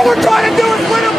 All we're trying to do is win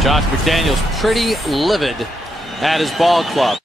Josh McDaniels pretty livid at his ball club.